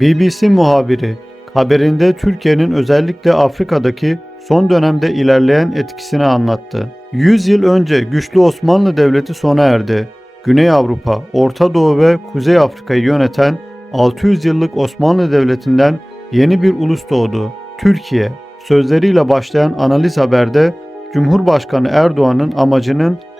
BBC muhabiri haberinde Türkiye'nin özellikle Afrika'daki son dönemde ilerleyen etkisini anlattı. 100 yıl önce güçlü Osmanlı Devleti sona erdi. Güney Avrupa, Orta Doğu ve Kuzey Afrika'yı yöneten 600 yıllık Osmanlı Devleti'nden yeni bir ulus doğdu. Türkiye, sözleriyle başlayan analiz haberde Cumhurbaşkanı Erdoğan'ın amacının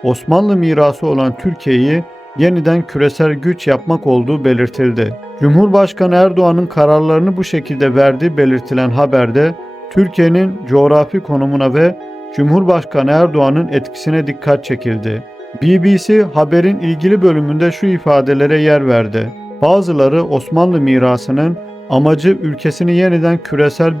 Osmanlı mirası olan Türkiye'yi yeniden küresel güç yapmak olduğu belirtildi. Cumhurbaşkanı Erdoğan'ın kararlarını bu şekilde verdiği belirtilen haberde Türkiye'nin coğrafi konumuna ve Cumhurbaşkanı Erdoğan'ın etkisine dikkat çekildi. BBC haberin ilgili bölümünde şu ifadelere yer verdi. Bazıları Osmanlı mirasının amacı ülkesini yeniden küresel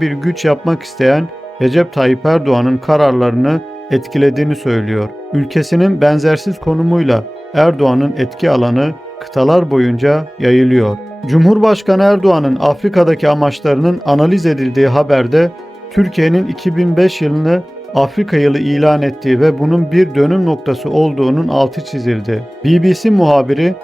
bir güç yapmak isteyen Recep Tayyip Erdoğan'ın kararlarını etkilediğini söylüyor. Ülkesinin benzersiz konumuyla Erdoğan'ın etki alanı kıtalar boyunca yayılıyor. Cumhurbaşkanı Erdoğan'ın Afrika'daki amaçlarının analiz edildiği haberde Türkiye'nin 2005 yılını Afrika yılı ilan ettiği ve bunun bir dönüm noktası olduğunun altı çizildi. BBC muhabiri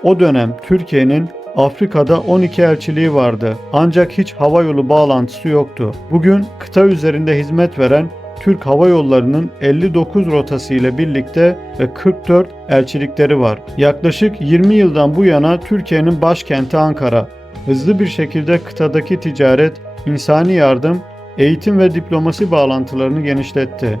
o dönem Türkiye'nin Afrika'da 12 elçiliği vardı ancak hiç hava yolu bağlantısı yoktu. Bugün kıta üzerinde hizmet veren Türk Hava Yolları'nın 59 rotası ile birlikte ve 44 elçilikleri var. Yaklaşık 20 yıldan bu yana Türkiye'nin başkenti Ankara hızlı bir şekilde kıtadaki ticaret, insani yardım, eğitim ve diplomasi bağlantılarını genişletti.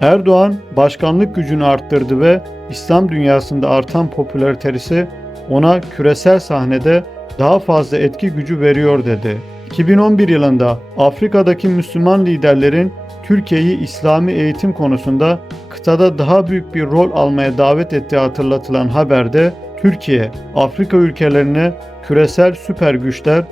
Erdoğan başkanlık gücünü arttırdı ve İslam dünyasında artan popülaritesi ona küresel sahnede daha fazla etki gücü veriyor dedi. 2011 yılında Afrika'daki Müslüman liderlerin Türkiye'yi İslami eğitim konusunda kıtada daha büyük bir rol almaya davet ettiği hatırlatılan haberde Türkiye, Afrika ülkelerine küresel süper güçler,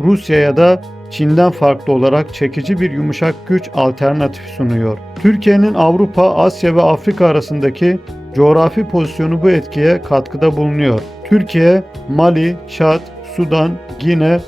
Rusya'ya da Çin'den farklı olarak çekici bir yumuşak güç alternatifi sunuyor. Türkiye'nin Avrupa, Asya ve Afrika arasındaki coğrafi pozisyonu bu etkiye katkıda bulunuyor. Türkiye, Mali, Çad, Sudan, Gine,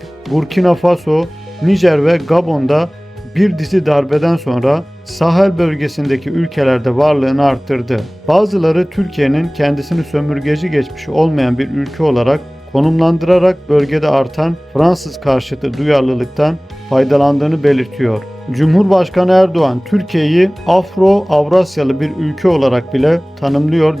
Burkina Faso, Nijer ve Gabon'da bir dizi darbeden sonra Sahel bölgesindeki ülkelerde varlığını arttırdı. Bazıları Türkiye'nin kendisini sömürgeci geçmişi olmayan bir ülke olarak konumlandırarak bölgede artan Fransız karşıtı duyarlılıktan faydalandığını belirtiyor. Cumhurbaşkanı Erdoğan Türkiye'yi Afro-Avrasyalı bir ülke olarak bile tanımlıyor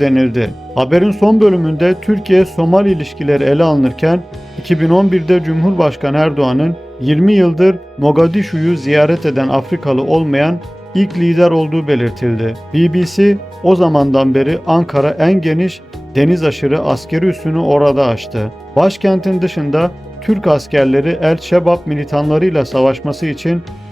denildi. Haberin son bölümünde Türkiye-Somali ilişkileri ele alınırken 2011'de Cumhurbaşkanı Erdoğan'ın 20 yıldır Mogadishu'yu ziyaret eden Afrikalı olmayan ilk lider olduğu belirtildi. BBC o zamandan beri Ankara en geniş deniz aşırı askeri üssünü orada açtı. Başkentin dışında Türk askerleri El Şebab militanlarıyla savaşması için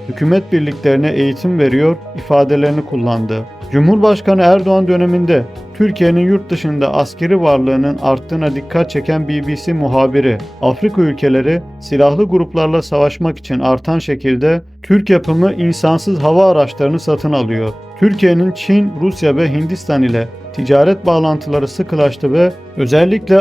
hükümet birliklerine eğitim veriyor ifadelerini kullandı. Cumhurbaşkanı Erdoğan döneminde Türkiye'nin yurt dışında askeri varlığının arttığına dikkat çeken BBC muhabiri, Afrika ülkeleri silahlı gruplarla savaşmak için artan şekilde Türk yapımı insansız hava araçlarını satın alıyor. Türkiye'nin Çin, Rusya ve Hindistan ile ticaret bağlantıları sıkılaştı ve özellikle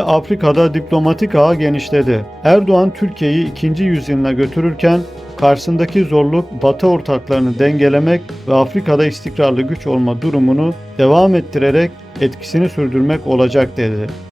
Afrika'da diplomatik ağ genişledi. Erdoğan Türkiye'yi ikinci yüzyılına götürürken karşısındaki zorluk Batı ortaklarını dengelemek ve Afrika'da istikrarlı güç olma durumunu devam ettirerek etkisini sürdürmek olacak dedi.